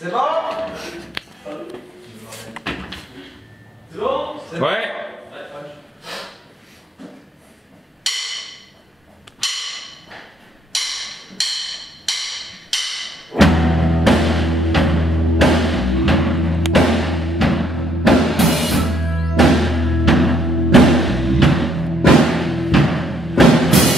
C'est bon? C'est bon? Ouais.